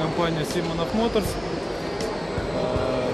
компания Simonov Motors. Э,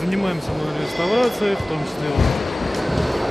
Занимаемся мы реставрацией, в том числе вот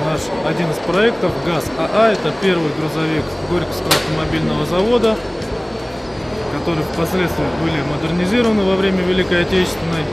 наш один из проектов ГАЗ АА. Это первый грузовик Горьковского автомобильного завода, который впоследствии были модернизированы во время Великой Отечественной.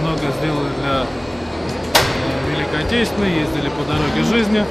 Много сделали для э, Великой Отечественной, ездили по дороге жизни,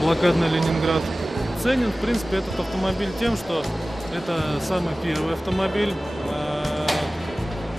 блокадный Ленинград. Ценен, в принципе, этот автомобиль тем, что это самый первый автомобиль. э,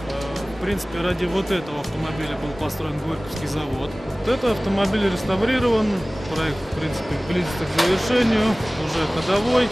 э, В принципе, ради вот этого автомобиля был построен Горьковский завод. Вот этот автомобиль реставрирован, проект, в принципе, близится к завершению, уже ходовой.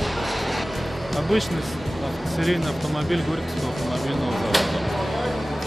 Обычный с- ав- серийный автомобиль Горьковского автомобильного завода,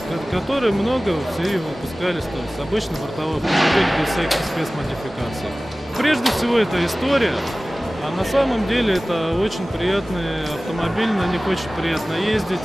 ко- который много в серии выпускались, то есть обычный бортовой автомобиль без всяких спецмодификаций. Прежде всего, это история, а на самом деле это очень приятный автомобиль, на них очень приятно ездить.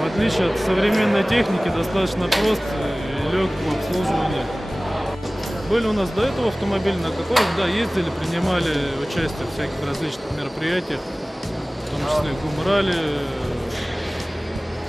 В отличие от современной техники, достаточно прост и лег в обслуживании. Были у нас до этого автомобили, на которых, да, ездили, принимали участие в всяких различных мероприятиях, в том числе гумрали,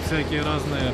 всякие разные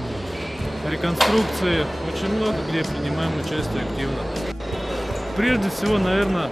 реконструкции. Очень много где принимаем участие активно. Прежде всего, наверное,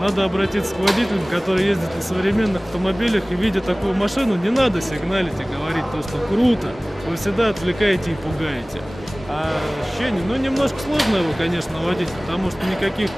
надо обратиться к водителям, которые ездят на современных автомобилях и видя такую машину, не надо сигналить и говорить то, что круто. Вы всегда отвлекаете и пугаете. А ощущение, ну немножко сложно его, конечно, водить, потому что никаких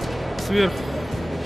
сверх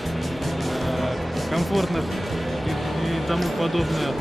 э, комфортных и, и тому подобное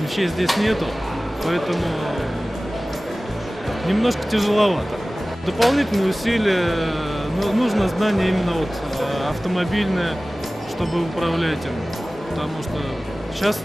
вещей здесь нету, поэтому немножко тяжеловато. Дополнительные усилия, нужно знание именно вот э, автомобильное, чтобы управлять им, потому что сейчас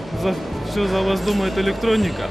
все за вас думает электроника,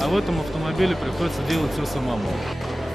а в этом автомобиле приходится делать все самому.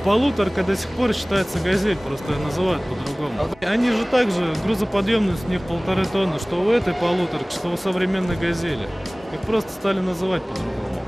Полуторка до сих пор считается газель, просто ее называют по-другому. Они же также, грузоподъемность у них полторы тонны, что у этой полуторки, что у современной газели. Их просто стали называть по-другому.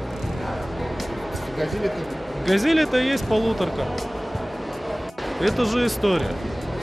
Газель это Газель это и есть полуторка. Это же история.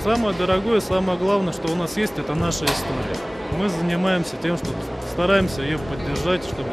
Самое дорогое, самое главное, что у нас есть, это наша история. Мы занимаемся тем, что стараемся ее поддержать, чтобы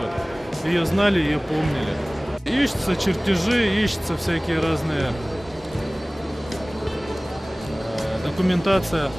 ее знали, ее помнили. Ищутся чертежи, ищутся всякие разные э, документация.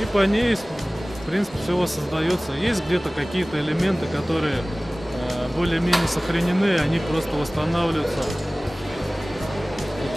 И по ней, в принципе, все создается. Есть где-то какие-то элементы, которые э, более-менее сохранены, они просто восстанавливаются.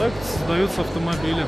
Так создаются автомобили.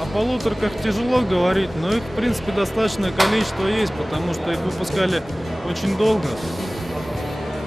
О полуторках тяжело говорить, но их, в принципе, достаточное количество есть, потому что их выпускали очень долго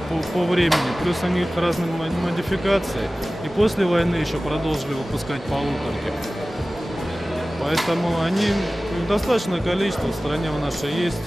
по, по времени. Плюс у них разные мо- модификации. И после войны еще продолжили выпускать полуторки. Поэтому они достаточное количество в стране у нашей есть.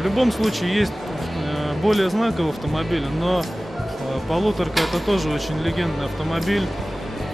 В любом случае есть э, более знаковые автомобили, но э, полуторка это тоже очень легендный автомобиль,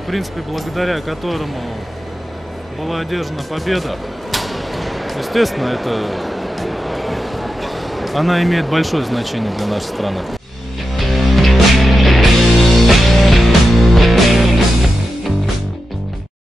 в принципе, благодаря которому была одержана победа. Естественно, это она имеет большое значение для нашей страны.